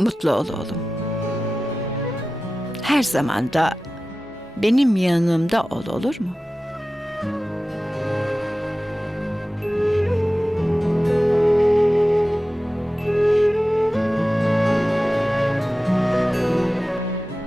Mutlu ol oğlum. Her zaman da benim yanımda ol olur mu?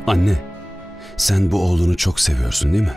Anne, sen bu oğlunu çok seviyorsun değil mi?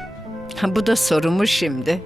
Ha, Bu da sorumu şimdi.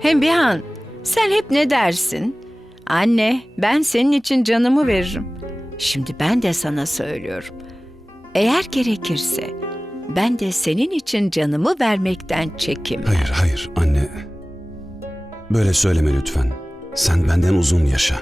Hem Bihan, sen hep ne dersin? Anne, ben senin için canımı veririm. Şimdi ben de sana söylüyorum. Eğer gerekirse ben de senin için canımı vermekten çekim. Hayır, hayır anne. Böyle söyleme lütfen. Sen benden uzun yaşa.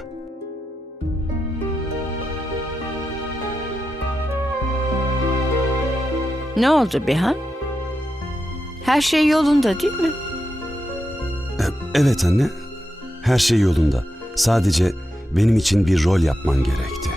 Ne oldu Bihan? Her şey yolunda değil mi? E, evet anne. Her şey yolunda. Sadece benim için bir rol yapman gerekti.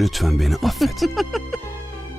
Lütfen beni affet.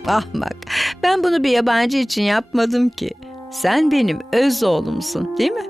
Ahmak. Ben bunu bir yabancı için yapmadım ki. Sen benim öz oğlumsun değil mi?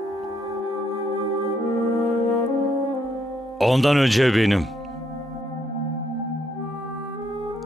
Ondan önce benim.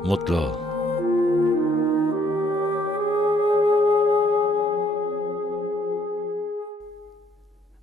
Mutlu ol.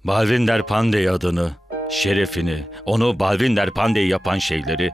Balvinder Pandey adını, şerefini, onu Balvinder Pandey yapan şeyleri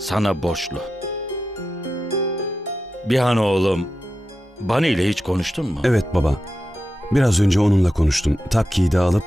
sana borçlu. Bir an oğlum, Bani ile hiç konuştun mu? evet baba. Biraz önce onunla konuştum. Tapkiyi de alıp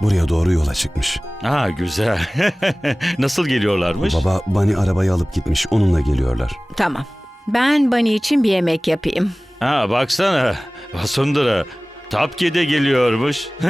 buraya doğru yola çıkmış. Ha güzel. Nasıl geliyorlarmış? Baba Bani arabayı alıp gitmiş. Onunla geliyorlar. Tamam. Ben Bani için bir yemek yapayım. Ha baksana. Vasundara. Tapki de geliyormuş.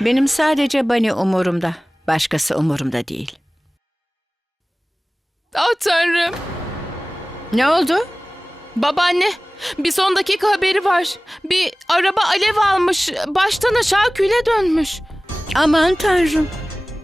Benim sadece Bani umurumda. Başkası umurumda değil. Ah tanrım. Ne oldu? Babaanne bir son dakika haberi var. Bir araba alev almış. Baştan aşağı küle dönmüş. Aman tanrım.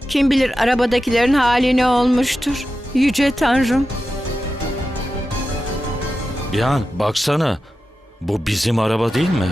Kim bilir arabadakilerin hali ne olmuştur. Yüce tanrım. Bir an baksana. Bu bizim araba değil mi?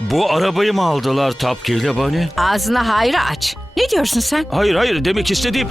Bu arabayı mı aldılar Tapki ile Bani? Ağzına hayra aç. Ne diyorsun sen? Hayır hayır demek istediğim...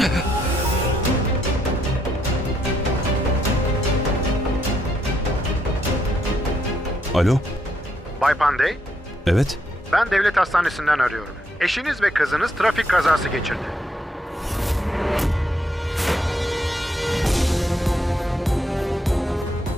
Alo? Bay Pandey, Evet? ben devlet hastanesinden arıyorum. Eşiniz ve kızınız trafik kazası geçirdi.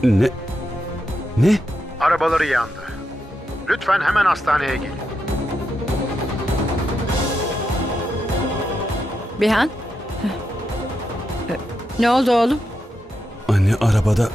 Ne? Ne? Arabaları yandı. Lütfen hemen hastaneye gelin. Bihan? Ee, Ne oldu oğlum? Anne arabada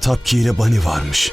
Tapki ile Bani varmış.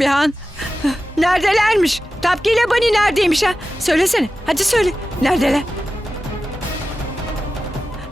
Bihan. Neredelermiş? Tapki ile Bani neredeymiş ha? Söylesene. Hadi söyle. Neredeler?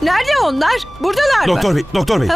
Nerede onlar? Buradalar mı? Doktor bey, doktor bey.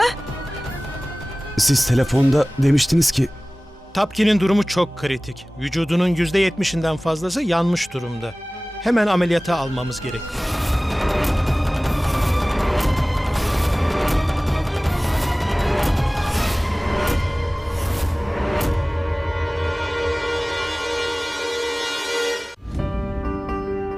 Siz telefonda demiştiniz ki Tapkin'in durumu çok kritik. Vücudunun %70'inden fazlası yanmış durumda. Hemen ameliyata almamız gerek.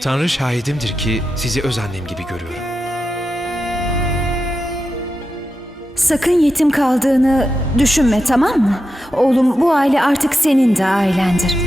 Tanrı şahidimdir ki sizi öz annem gibi görüyorum. Sakın yetim kaldığını düşünme tamam mı? Oğlum bu aile artık senin de ailendir.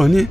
Bani?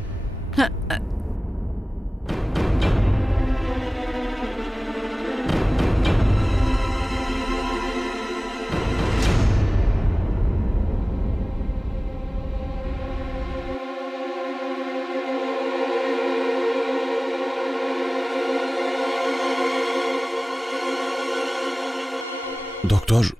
Doktor,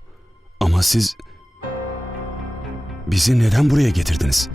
ama siz bizi neden buraya getirdiniz?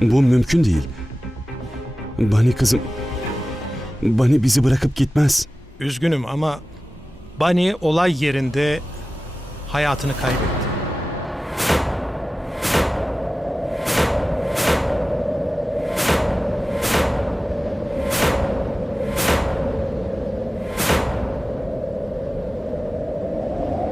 Bu mümkün değil. Bani kızım, Bani bizi bırakıp gitmez. Üzgünüm ama Bunny olay yerinde hayatını kaybetti.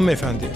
Hanımefendi,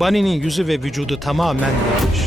Bunny'nin yüzü ve vücudu tamamen yanmış.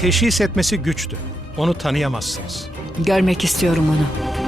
Teşhis etmesi güçtü. Onu tanıyamazsınız. Görmek istiyorum onu.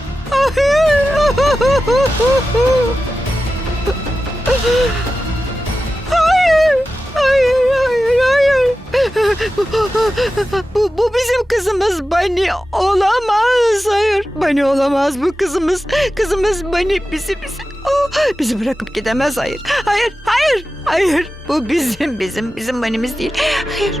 Kızımız. Kızımız Bani bizi bizi oh, bizi bırakıp gidemez. Hayır, hayır, hayır, hayır. Bu bizim, bizim, bizim Bani'miz değil. Hayır.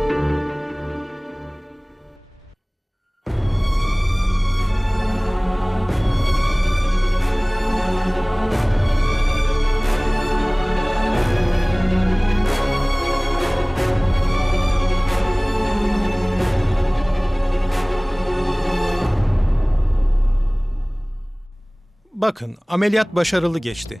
Bakın, ameliyat başarılı geçti.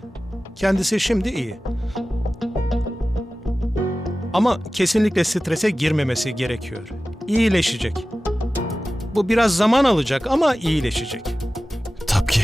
Kendisi şimdi iyi. Ama kesinlikle strese girmemesi gerekiyor. İyileşecek. Bu biraz zaman alacak ama iyileşecek. Tapki,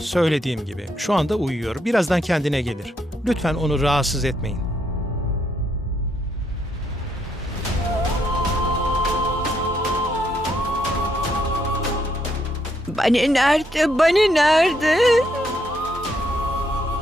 Söylediğim gibi şu anda uyuyor. Birazdan kendine gelir. Lütfen onu rahatsız etmeyin. Bani nerede? Bani nerede?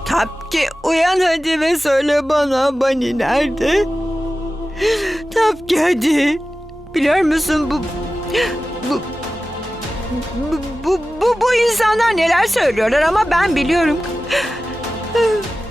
Tapki uyan hadi ve söyle bana Bani nerede? Tapki hadi. Biliyor musun bu Bu, bu, bu, bu, bu insanlar neler söylüyorlar ama ben biliyorum.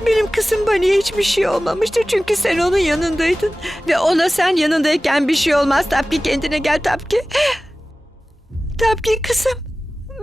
Benim kızım Bani'ye hiçbir şey olmamıştır çünkü sen onun yanındaydın. Ve ona sen yanındayken bir şey olmaz. Tapki kendine gel Tapki. Tapki kızım.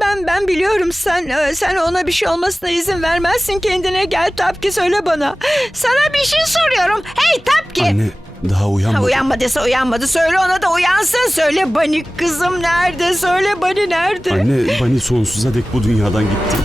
Ben ben biliyorum sen e, sen ona bir şey olmasına izin vermezsin. Kendine gel Tapki söyle bana. Sana bir şey soruyorum. Hey Tapki. Anne daha Ha, uyanmadı. uyanmadıysa uyanmadı. Söyle ona da uyansın. Söyle Bani kızım nerede? Söyle Bani nerede? Anne Bani sonsuza dek bu dünyadan gitti.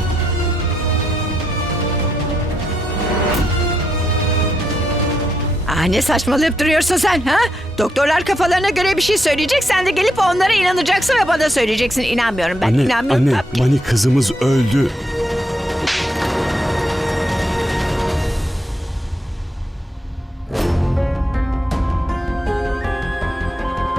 Ne saçmalayıp duruyorsun sen ha? Doktorlar kafalarına göre bir şey söyleyecek. Sen de gelip onlara inanacaksın ve bana söyleyeceksin. İnanmıyorum ben. Anne, inanmıyorum. anne Tapki. Bani kızımız öldü.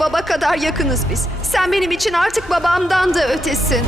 Baba kadar yakınız biz. Sen benim için artık babamdan da ötesin.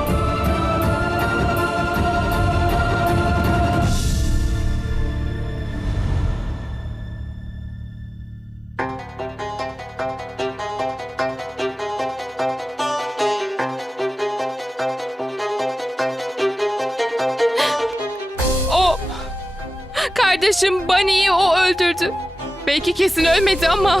Kesin ölmedi ama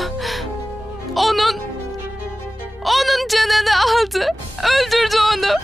onun onun canını aldı. Öldürdü onu.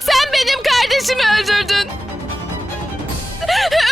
Sen benim kardeşimi öldürdün.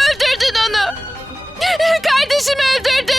Öldürdün onu. Kardeşimi öldürdün.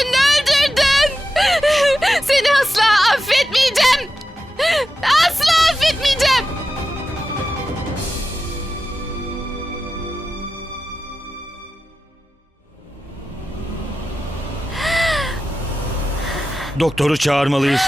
Doktoru çağırmalıyız.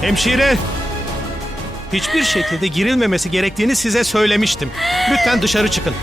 Hemşire! Hiçbir şekilde girilmemesi gerektiğini size söylemiştim. Lütfen dışarı çıkın.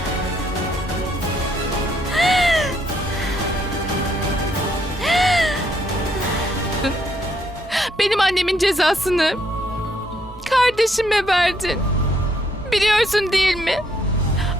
Benim annemin cezasını kardeşime verdin. Biliyorsun değil mi?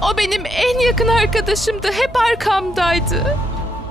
O benim en yakın arkadaşımdı. Hep arkamdaydı.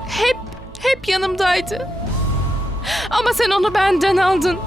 Hep, hep yanımdaydı. Ama sen onu benden aldın.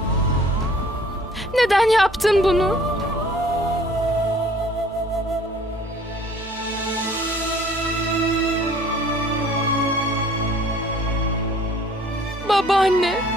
Neden yaptın bunu? Babaanne.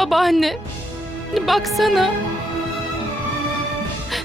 Babaanne, baksana.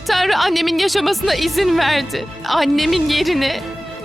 Tanrı annemin yaşamasına izin verdi. Annemin yerine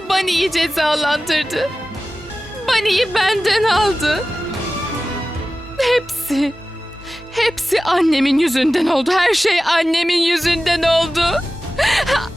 Bunny'i cezalandırdı. Bunny'i benden aldı. Hepsi, hepsi annemin yüzünden oldu. Her şey annemin yüzünden oldu.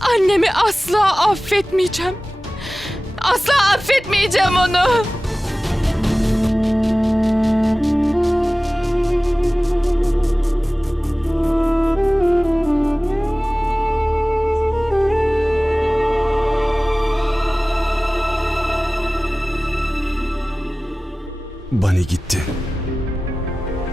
Annemi asla affetmeyeceğim. Asla affetmeyeceğim onu.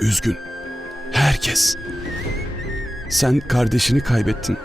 Üzgün. Herkes. Sen kardeşini kaybettin.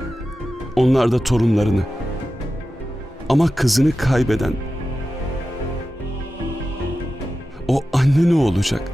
Onlar da torunlarını. Ama kızını kaybeden o anne ne olacak?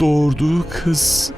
Doğurduğu kız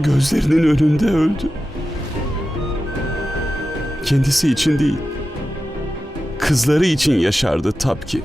gözlerinin önünde öldü. Kendisi için değil, kızları için yaşardı Tapki.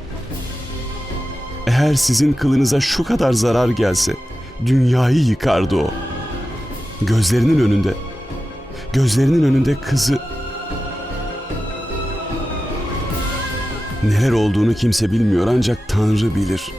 Eğer sizin kılınıza şu kadar zarar gelse, dünyayı yıkardı o. Gözlerinin önünde, gözlerinin önünde kızı... Neler olduğunu kimse bilmiyor ancak Tanrı bilir.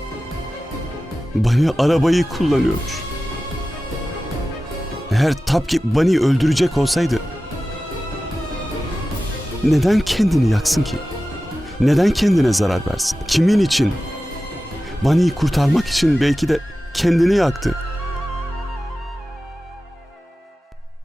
Bani arabayı kullanıyormuş. Eğer Tapki Bani öldürecek olsaydı neden kendini yaksın ki? Neden kendine zarar versin? Kimin için? Bani'yi kurtarmak için belki de kendini yaktı.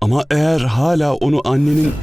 Ama eğer hala onu annenin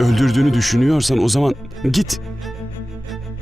öldürdüğünü düşünüyorsan o zaman git.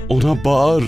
Ona bağır,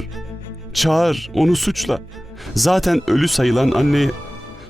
çağır, onu suçla. Zaten ölü sayılan anneye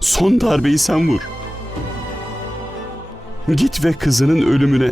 son darbeyi sen vur. Git ve kızının ölümüne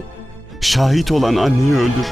şahit olan anneyi öldür.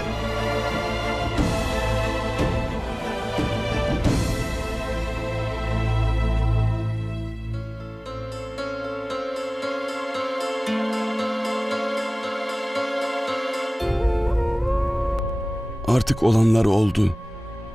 Artık olanlar oldu.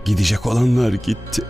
Gidecek olanlar gitti.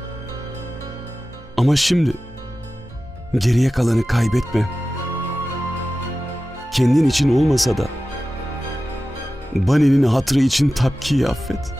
Ama şimdi geriye kalanı kaybetme. Kendin için olmasa da Bani'nin hatırı için Tapki'yi affet.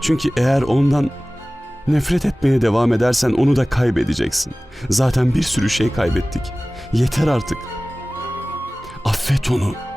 Çünkü eğer ondan nefret etmeye devam edersen onu da kaybedeceksin. Zaten bir sürü şey kaybettik. Yeter artık. Affet onu.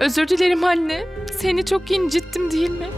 Özür dilerim anne. Seni çok incittim değil mi?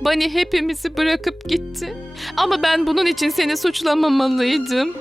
Bani hepimizi bırakıp gitti. Ama ben bunun için seni suçlamamalıydım.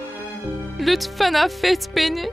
Lütfen affet beni.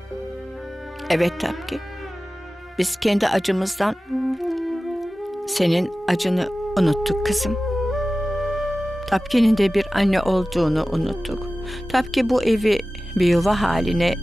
Evet Tapki. Biz kendi acımızdan senin acını unuttuk kızım. Tapki'nin de bir anne olduğunu unuttuk. Tapki bu evi bir yuva haline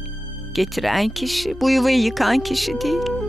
getiren kişi, bu yuvayı yıkan kişi değil.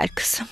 Gel kızım.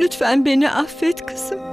Lütfen beni affet kızım.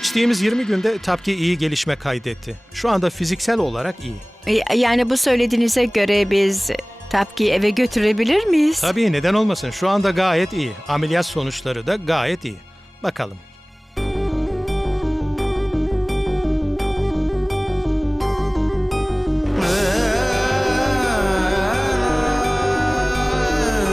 Geçtiğimiz 20 günde Tapki iyi gelişme kaydetti. Şu anda fiziksel olarak iyi. Y- Yani bu söylediğinize göre biz Tapki'yi eve götürebilir miyiz? Tabii neden olmasın. Şu anda gayet iyi. Ameliyat sonuçları da gayet iyi. Bakalım.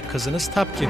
Kızınız Tapki.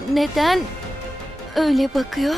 Neden öyle bakıyor?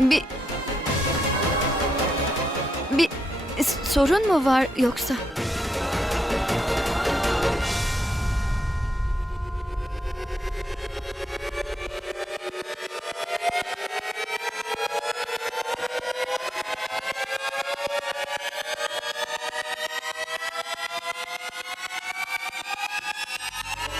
Bir bir sorun mu var yoksa?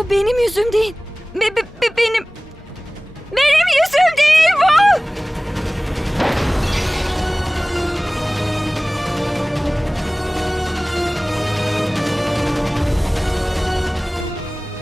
Bu benim yüzüm değil. Be- be- be- benim benim yüzüm değil bu.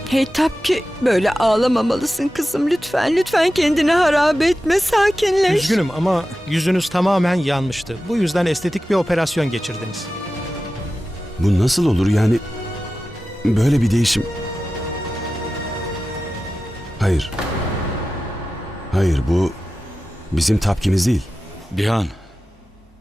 Hey Tapki böyle ağlamamalısın kızım lütfen lütfen kendini harap etme sakinleş. Üzgünüm ama yüzünüz tamamen yanmıştı. Bu yüzden estetik bir operasyon geçirdiniz. Bu nasıl olur yani? Böyle bir değişim. Hayır. Hayır bu bizim tapkimiz değil. Bihan,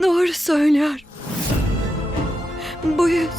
Doğru söylüyor. Bu yüz.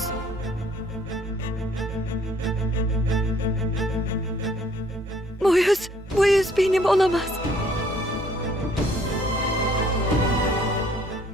Bu yüz, bu yüz benim olamaz.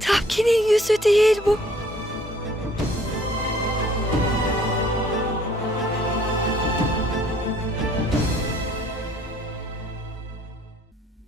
Tapki'nin yüzü değil bu.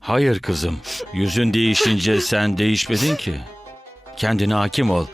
Hayır kızım. Yüzün değişince sen değişmedin ki. Kendine hakim ol.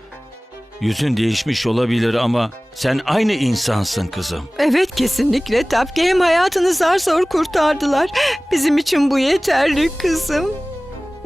Yüzün değişmiş olabilir ama sen aynı insansın kızım. Evet kesinlikle Tapki hem hayatını zar zor kurtardılar. Bizim için bu yeterli kızım.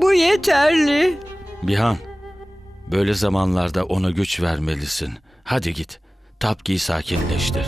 Bu yeterli. Bihan, böyle zamanlarda ona güç vermelisin. Hadi git, Tapki'yi sakinleştir.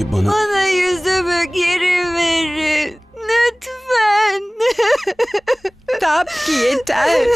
Sanki bana Bana yüzümü geri verin. Lütfen. Tapki yeter.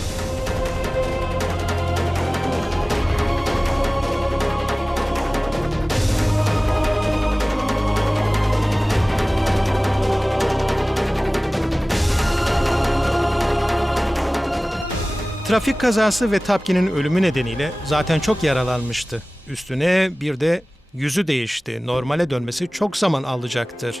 Trafik kazası ve Tapki'nin ölümü nedeniyle zaten çok yaralanmıştı. Üstüne bir de yüzü değişti. Normale dönmesi çok zaman alacaktır.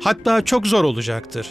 Hatta çok zor olacaktır.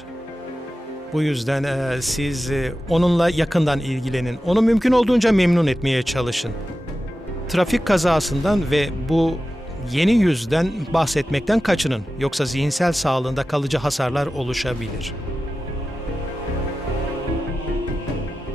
Bu yüzden eee, siz eee, onunla yakından ilgilenin. Onu mümkün olduğunca memnun etmeye çalışın. Trafik kazasından ve bu yeni yüzden bahsetmekten kaçının. Yoksa zihinsel sağlığında kalıcı hasarlar oluşabilir.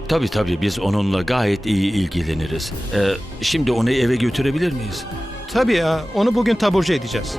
Tabii tabii biz onunla gayet iyi ilgileniriz. Ee, şimdi onu eve götürebilir miyiz? Tabii ya, onu bugün taburcu edeceğiz.